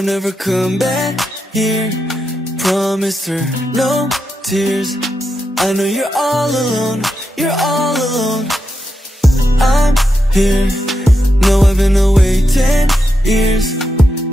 won't ever come back here. Promised her no tears. I know you're all alone, you're all alone. I'm here. No, I've been away ten years.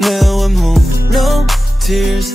Now I'm home, no tears.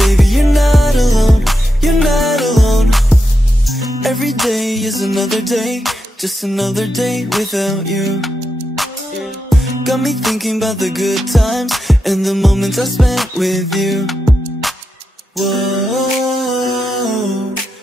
Baby, you're not alone, you're not alone. Every day is another day Just another day without you Got me thinking about the good times And the moments I spent with you. Whoa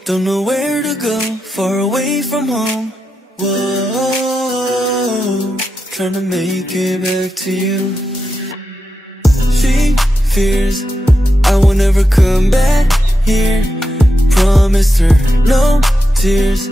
Don't know where to go Far away from home. Whoa Trying to make it back to you. She fears I won't ever come back here. Promised her no tears.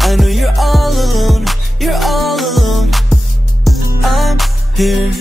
I know you're all alone You're all alone here.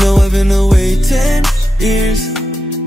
No, I've been away ten years.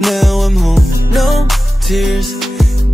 Now I'm home, no tears.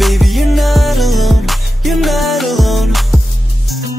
Baby, you're not alone You're not alone.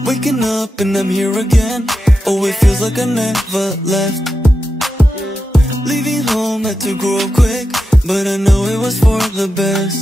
Waking up and I'm here again. Oh, it feels like I never left. Leaving home had to grow up quick But I know it was for the best.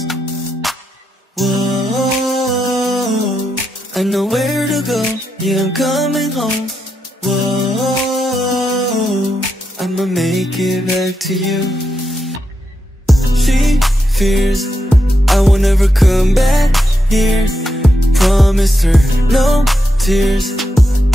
Whoa I know where to go Yeah, I'm coming home. Whoa I'ma make it back to you. She fears I won't ever come back here. Promised her no tears.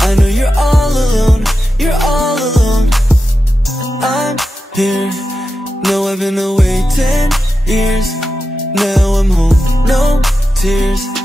I know you're all alone You're all alone. I'm here. No, I've been away ten years. Now I'm home, no tears